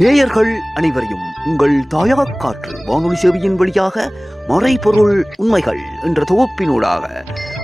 நேயர்கள் அனைவரையும் உங்கள் தாயாக காற்று வானொலி சேவையின் வழியாக மறைபொருள் உண்மைகள் என்ற தொகுப்பினூடாக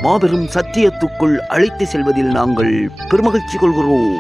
மாபெரும் சத்தியத்துக்குள் அழைத்து செல்வதில் நாங்கள் பெருமகிழ்ச்சி கொள்கிறோம்.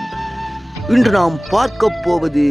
இன்று நாம் பார்க்க போவது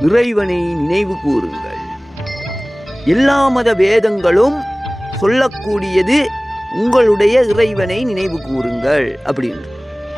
இறைவனை நினைவு கூறுங்கள். எல்லா மத வேதங்களும் சொல்லக்கூடியது உங்களுடைய இறைவனை நினைவு கூறுங்கள் அப்படின்னு.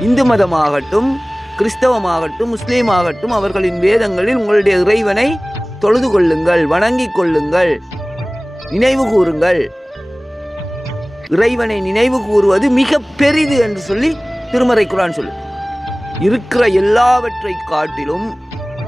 இந்து மதமாகட்டும் கிறிஸ்தவமாகட்டும் முஸ்லீம் ஆகட்டும் அவர்களின் வேதங்களில் உங்களுடைய இறைவனை தொழுது கொள்ளுங்கள் வணங்கிக் கொள்ளுங்கள் நினைவு கூறுங்கள். இறைவனை நினைவு கூறுவது மிக பெரிது என்று சொல்லி திருமறை குரான் சொல்லு. இருக்கிற எல்லாவற்றை காட்டிலும்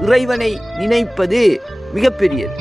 இறைவனை நினைப்பது மிகப்பெரியது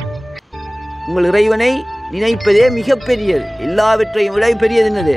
உங்கள் இறைவனை நினைப்பதே மிகப்பெரியது எல்லாவற்றையும் விட பெரியது என்னது?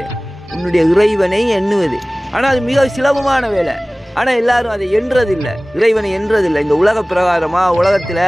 உன்னுடைய இறைவனை எண்ணுவது. ஆனால் அது மிக சுலபமான வேலை. ஆனால் எல்லாரும் அதை என்றதில்லை. இறைவனை என்றதில்லை. இந்த உலக பிரகாரமாக உலகத்தில்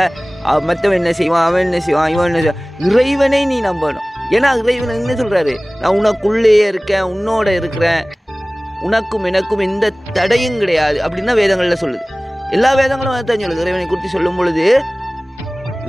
மற்றவன் என்ன செய்வான் அவன் என்ன செய்வான் இவன் என்ன செய்வான்? இறைவனை நீ நம்பணும். ஏன்னா இறைவன் என்ன சொல்கிறாரு நான் உனக்குள்ளேயே இருக்கேன் உன்னோட இருக்கிறேன். உனக்கும் எனக்கும் எந்த தடையும் கிடையாது அப்படின்னு தான் வேதங்களில் சொல்லுது. எல்லா வேதங்களும் தான் சொல்லுது. இறைவனை குறித்து சொல்லும் பொழுது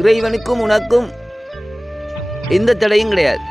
இறைவனுக்கும் உனக்கும் எந்த தடையும் கிடையாது.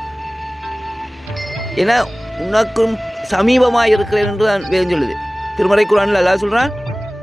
ஏன்னா உனக்கும் சமீபமாக இருக்கிறேன் என்று தான் வேதம் சொல்லுது. திருமறை குரானில் அல்லா சொல்கிறான்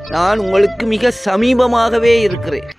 நான் உங்களுக்கு மிக சமீபமாகவே இருக்கிறேன்.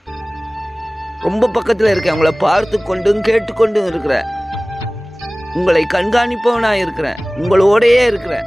ரொம்ப பக்கத்தில் இருக்கேன். உங்களை பார்த்து கொண்டும் கேட்டுக்கொண்டும் இருக்கிறேன். உங்களை கண்காணிப்பவனாக இருக்கிறேன். உங்களோடையே இருக்கிறேன்.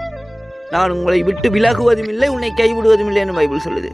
நான் உங்களை விட்டு விலகுவதும் இல்லை உன்னை கைவிடுவதும் இல்லைன்னு பைபிள் சொல்லுது.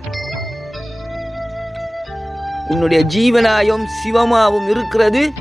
உன்னுடைய ஜீவனாயும் சிவமாவும் இருக்கிறது.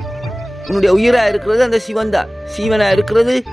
உன்னுடைய உயிராக இருக்கிறது அந்த சிவன் தான். சீவனாக இருக்கிறது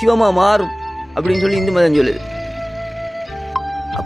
சிவமா மாறும் அப்படின்னு சொல்லி இந்து மதம் சொல்லுது.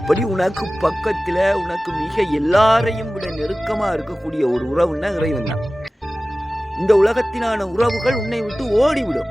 அப்படி உனக்கு பக்கத்தில் உனக்கு மிக எல்லாரையும் விட நெருக்கமாக இருக்கக்கூடிய ஒரு உறவுன்னா இறைவன் தான். இந்த உலகத்தினான உறவுகள் உன்னை விட்டு ஓடிவிடும்.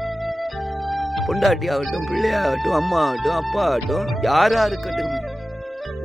பொண்டாட்டி ஆகட்டும் பிள்ளையாகட்டும் அம்மா ஆகட்டும் அப்பா ஆகட்டும் யாரா இருக்கட்டும்.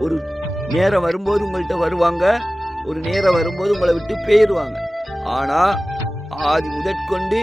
ஒரு நேரம் வரும்போது உங்கள்கிட்ட வருவாங்க ஒரு நேரம் வரும்போது உங்களை விட்டு போயிடுவாங்க ஆனால் ஆதி முதற்கொண்டு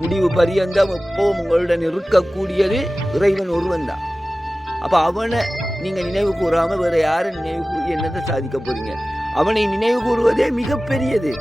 முடிவு பரியந்தம் எப்பவும் உங்களுடன் இருக்கக்கூடியது இறைவன் ஒருவன் தான். அப்போ அவனை நீங்கள் நினைவு கூறாமல் வேறு யாரை நினைவு கூறி என்னத்தை சாதிக்க போகிறீங்க அவனை நினைவு கூறுவதே மிகப்பெரியது.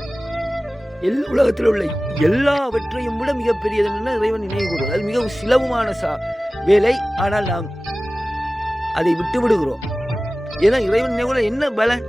எல் உலகத்தில் உள்ள எல்லாவற்றையும் விட மிகப்பெரியதுன்னா இறைவன் நினைவு கூறுவது. அது மிகவும் சுலபமான சா வேலை. ஆனால் நாம் அதை விட்டு விடுகிறோம். ஏன்னா இறைவன் நினைவுல என்ன பலன்?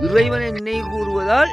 இறைவனை நினைவு கூறுவதால்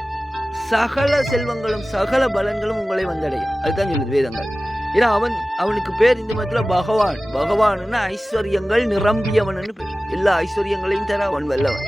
சகல செல்வங்களும் சகல பலன்களும் உங்களை வந்தடையும். அதுதான் சொல்லுது வேதங்கள். ஏன்னா அவன் அவனுக்கு பேர் இந்த மதத்தில் பகவான். பகவான்னா ஐஸ்வர்யங்கள் நிரம்பியவன் பேர். எல்லா ஐஸ்வர்யங்களையும் தர அவன் வல்லவன்.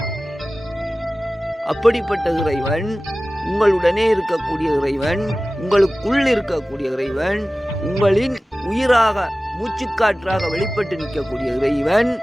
அப்படிப்பட்ட இறைவன் உங்களுடனே இருக்கக்கூடிய இறைவன் உங்களுக்குள் இருக்கக்கூடிய இறைவன் உங்களின் உயிராக மூச்சுக்காற்றாக வெளிப்பட்டு நிற்கக்கூடிய இறைவன்.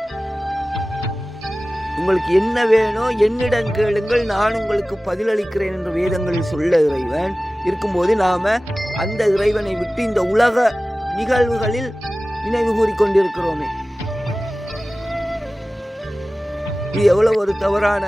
உங்களுக்கு என்ன வேணும் என்னிடம் கேளுங்கள் நான் உங்களுக்கு பதிலளிக்கிறேன் என்று வேதங்களில் சொல்ல இறைவன். இருக்கும்போது நாம் அந்த இறைவனை விட்டு இந்த உலக நிகழ்வுகளில் நினைவு கூறிக்கொண்டிருக்கிறோமே. இது எவ்வளவு ஒரு தவறான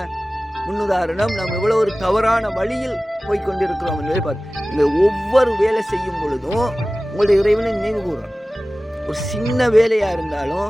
முன்னுதாரணம் நாம் எவ்வளோ ஒரு தவறான வழியில் போய் கொண்டிருக்கிறோம் என்பதை பார்த்து இந்த ஒவ்வொரு வேலை செய்யும் பொழுதும் உங்களுடைய இறைவனை நினைவு கூறணும். ஒரு சின்ன வேலையாக இருந்தாலும்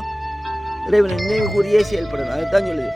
இறைவனை நினைவு கூறியே செயல்படணும். அதுதான் சொல்லுது.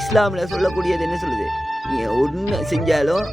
இஸ்லாமில் சொல்லக்கூடியது என்ன சொல்லுது? நீ ஒன்று செஞ்சாலும்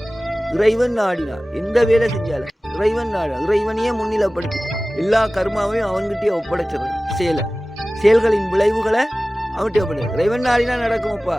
இறைவன் நாடினார். எந்த வேலை செஞ்சாலும் இறைவன் நாடு இறைவனையே முன்னிலைப்படுத்தி எல்லா கர்மாவையும் அவன்கிட்டயே ஒப்படைச்சிடும் செயலை செயல்களின் விளைவுகளை அவன்கிட்ட ஒப்படை இறைவன் நாடினா நடக்கும்ப்பா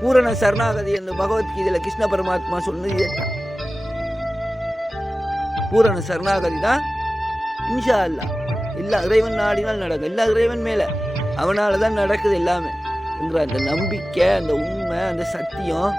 பூரண சரணாகதி என்று பகவத்கீதையில் கிருஷ்ண பரமாத்மா சொன்னது பூரண சரணாகதி தான் இன்ஷா அல்லா எல்லா இறைவன் நாடினால் நடக்கும். எல்லா இறைவன் மேலே அவனால தான் நடக்குது எல்லாமே என்ற அந்த நம்பிக்கை அந்த உண்மை அந்த சத்தியம்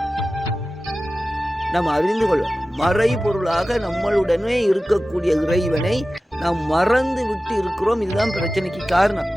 நாம் அறிந்து கொள்வோம். மறைபொருளாக நம்மளுடனே இருக்கக்கூடிய இறைவனை நாம் மறந்து விட்டு இருக்கிறோம். இதுதான் பிரச்சனைக்கு காரணம்.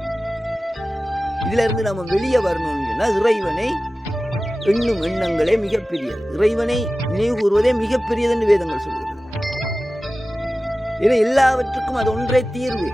இதுல இருந்து நம்ம வெளியே வரணும்னு சொன்னா இறைவனை எண்ணும் எண்ணங்களே மிகப்பெரியது. இறைவனை நினைவு கூறுவதே மிகப்பெரியதுன்னு வேதங்கள் சொல்கிறது ஏன்னா எல்லாவற்றுக்கும் அது ஒன்றே தீர்வு.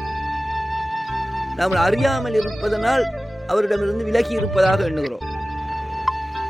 நாம் அறியாமல் இருப்பதனால் அவரிடமிருந்து விலகி இருப்பதாக எண்ணுகிறோம்.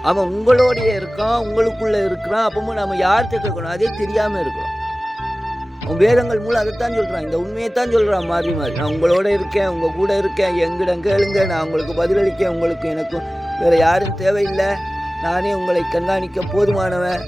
அவன் உங்களோடைய இருக்கான் உங்களுக்குள்ளே இருக்கிறான் அப்பவும் நம்ம யார்கிட்ட கேட்கணும்? அதே தெரியாமல் இருக்கிறோம் அவன் வேதங்கள் மூலம் அதைத்தான் சொல்கிறான் இந்த உண்மையை தான் சொல்கிறான் மாறி மாறி. நான் உங்களோட இருக்கேன் உங்கள் கூட இருக்கேன் எங்கிடம் கேளுங்க நான் உங்களுக்கு பதிலளிக்க உங்களுக்கு எனக்கும் வேறு யாரும் தேவையில்லை. நானே உங்களை கண்காணிக்க போதுமானவன்.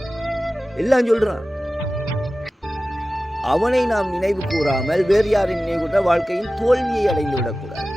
எல்லாம் சொல்கிறான் அவனை நாம் நினைவு கூறாமல் வேறு யாரை நினைவு கூற வாழ்க்கையின் தோல்வியை அடைந்து விடக்கூடாது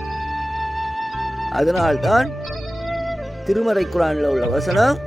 அதனால்தான் திருமறை குரானில் உள்ள வசனம்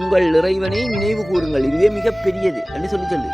உங்கள் இறைவனை நினைவு கூறுங்கள். இதுவே மிகப்பெரியது என்று சொல்லி சொல்லு?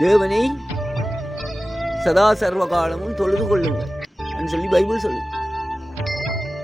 தேவனை சதா சர்வ காலமும் தொழுது கொள்ளுங்கள். என்று சொல்லி பைபிள் சொல்லு.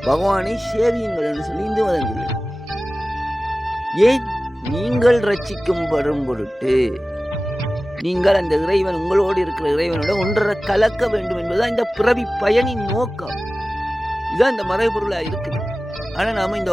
பகவானை சேவியுங்கள் என்று சொல்லி இந்து மதம் ஏன் நீங்கள் ரட்சிக்கும் படும் பொருட்டு நீங்கள் அந்த இறைவன் உங்களோடு இருக்கிற இறைவனோட ஒன்றரை கலக்க வேண்டும் என்பதுதான் இந்த பிறவி பயனின் நோக்கம். இதுதான் இந்த மறைபொருளாக இருக்குது. ஆனால் நாம் இந்த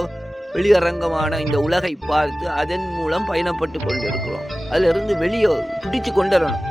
வெளியரங்கமான இந்த உலகை பார்த்து அதன் மூலம் பயணப்பட்டு கொண்டு இருக்கிறோம் அதிலிருந்து வெளியே பிடிச்சு கொண்டு வரணும்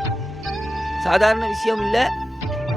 சாதாரண விஷயம் இல்லை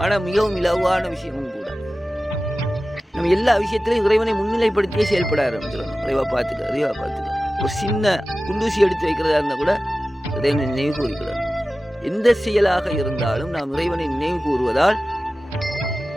ஆனால் மிகவும் இலவான விஷயமும் கூட. நம்ம எல்லா விஷயத்திலையும் இறைவனை முன்னிலைப்படுத்தியே செயல்பட ஆரம்பிச்சிடணும். இறைவா பார்த்துக்க இறைவா பார்த்துக்க. ஒரு சின்ன குண்டூசி எடுத்து வைக்கிறதா இருந்தால் கூட இறைவனை நினைவு கூறுகிறோம் எந்த செயலாக இருந்தாலும் நாம் இறைவனை நினைவு கூறுவதால்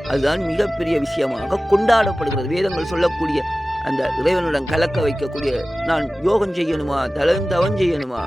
அதுதான் மிகப்பெரிய விஷயமாக கொண்டாடப்படுகிறது. வேதங்கள் சொல்லக்கூடிய அந்த இறைவனுடன் கலக்க வைக்கக்கூடிய நான் யோகம் செய்யணுமா? தலம் தவம் செய்யணுமா?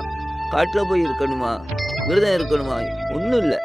காட்டில் போய் இருக்கணுமா? விரதம் இருக்கணுமா? ஒன்றும் இல்லை.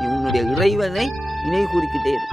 நீ உன்னுடைய இறைவனை நினைவு கூறிக்கிட்டே இரு.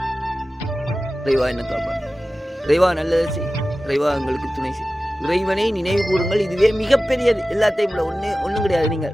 இறைவா என்ன காப்பார் இறைவா நல்லதை செய். இறைவா எங்களுக்கு துணை செய். இறைவனை நினைவு கூறுங்கள். இதுவே மிகப்பெரியது. எல்லாத்தையும் விட ஒன்றே ஒன்றும் கிடையாது. நீங்கள்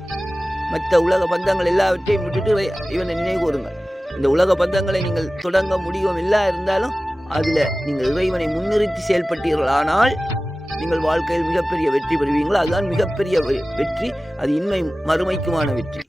மற்ற உலக பந்தங்கள் எல்லாவற்றையும் விட்டுட்டு இவனை நினைவு கூறுங்கள். இந்த உலக பந்தங்களை நீங்கள் தொடங்க முடியும் இல்லை இருந்தாலும் அதில் நீங்கள் இறைவனை முன்னிறுத்தி செயல்பட்டீர்களானால் நீங்கள் வாழ்க்கையில் மிகப்பெரிய வெற்றி பெறுவீங்களோ அதுதான் மிகப்பெரிய வெ- வெற்றி. அது இன்மை மறுமைக்குமான வெற்றி.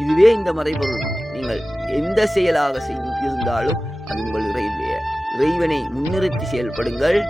இதுவே இந்த மறைபொருள். நீங்கள் எந்த செயலாக இருந்தாலும் அது உங்கள் இறைவிய இறைவனை முன்னிறுத்தி செயல்படுங்கள்.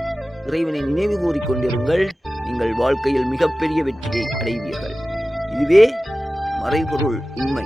இறைவனை நினைவு கூறிக்கொண்டிருங்கள் நீங்கள் வாழ்க்கையில் மிகப்பெரிய வெற்றியை அடைவீர்கள். இதுவே மறைபொருள் உண்மை